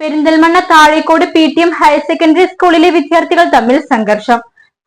Perinthalmanna Thazhekode P T M higher secondary സ്കൂളിലെ വിദ്യാർത്ഥികൾ തമ്മിൽ സംഘർഷം.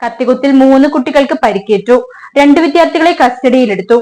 കത്തികുത്തിൽ മൂന്ന് കുട്ടികൾക്ക് പരിക്കേറ്റു. രണ്ട് വിദ്യാർത്ഥികളെ കസ്റ്റഡിയിലെടുത്തു.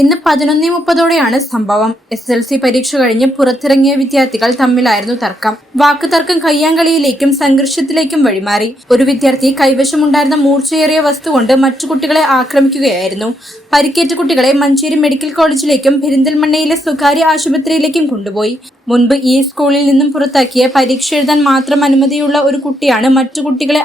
ഇന്ന് പതിനൊന്നേ മുപ്പതോടെയാണ് സംഭവം. എസ് എൽ സി പരീക്ഷ കഴിഞ്ഞ് പുറത്തിറങ്ങിയ വിദ്യാർത്ഥികൾ തമ്മിലായിരുന്നു തർക്കം. വാക്കുതർക്കം കയ്യാങ്കളിയിലേക്കും സംഘർഷത്തിലേക്കും വഴിമാറി. ഒരു വിദ്യാർത്ഥി കൈവശമുണ്ടായിരുന്ന മൂർച്ചയേറിയ വസ്തു കൊണ്ട് മറ്റു കുട്ടികളെ ആക്രമിക്കുകയായിരുന്നു. പരിക്കേറ്റ കുട്ടികളെ മഞ്ചേരി മെഡിക്കൽ കോളേജിലേക്കും പെരിന്തൽമണ്ണയിലെ സ്വകാര്യ ആശുപത്രിയിലേക്കും കൊണ്ടുപോയി. മുൻപ് ഈ സ്കൂളിൽ നിന്നും പുറത്താക്കിയ പരീക്ഷ എഴുതാൻ മാത്രം അനുമതിയുള്ള ഒരു കുട്ടിയാണ് മറ്റു കുട്ടികളെ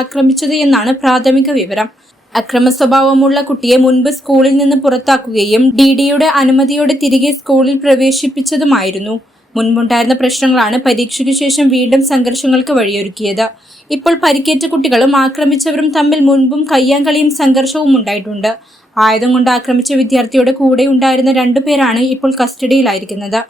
ആക്രമിച്ചത് എന്നാണ് പ്രാഥമിക വിവരം. അക്രമ സ്വഭാവമുള്ള കുട്ടിയെ മുൻപ് സ്കൂളിൽ നിന്ന് പുറത്താക്കുകയും ഡി ഡിയുടെ അനുമതിയോടെ തിരികെ സ്കൂളിൽ പ്രവേശിപ്പിച്ചതുമായിരുന്നു. മുൻപുണ്ടായിരുന്ന പ്രശ്നങ്ങളാണ് പരീക്ഷയ്ക്ക് ശേഷം വീണ്ടും സംഘർഷങ്ങൾക്ക് വഴിയൊരുക്കിയത്. ഇപ്പോൾ പരിക്കേറ്റ കുട്ടികളും ആക്രമിച്ചവരും തമ്മിൽ മുൻപും കയ്യാങ്കളിയും സംഘർഷവും ഉണ്ടായിട്ടുണ്ട്. ആയുധം കൊണ്ട് ആക്രമിച്ച വിദ്യാർത്ഥിയുടെ കൂടെ ഉണ്ടായിരുന്ന രണ്ടുപേരാണ് ഇപ്പോൾ കസ്റ്റഡിയിലായിരിക്കുന്നത്.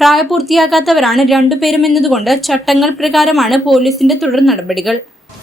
പ്രായപൂർത്തിയാകാത്തവരാണ് രണ്ടുപേരും എന്നതുകൊണ്ട് ചട്ടങ്ങൾ പ്രകാരമാണ് പോലീസിന്റെ തുടർ നടപടികൾ.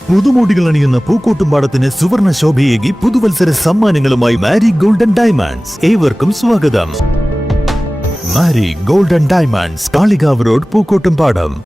പുതുമോടികൾ അണിയുന്ന പൂക്കോട്ടുംപാടത്തിന് സുവർണ ശോഭയേകി പുതുവത്സര സമ്മാനങ്ങളുമായി മാരി ഗോൾഡൻ ഡയമണ്ട്സ്. ഏവർക്കും സ്വാഗതം. Mari golden diamonds Kalikavu road Pookkottumpadam.